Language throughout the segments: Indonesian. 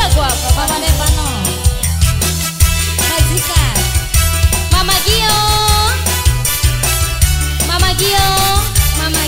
Lah gua, Mama Mama Mama Mama Mama Mama Mama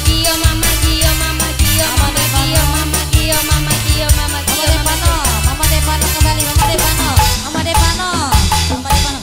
Mama Mama Depano, Mama Depano kembali, Mama Depano, Mama Depano, Mama Depano.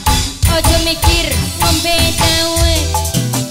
Ojo mikir, membedawe,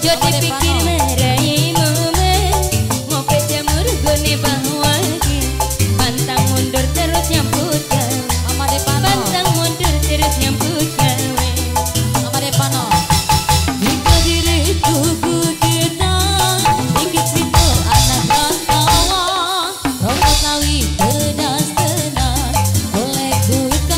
jadi pikir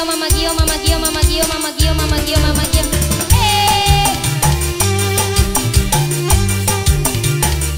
guia, mama guia, mama guia, mama guia, mama guia, mama guia, mama guia. Hey!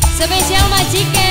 Você me deu é uma dica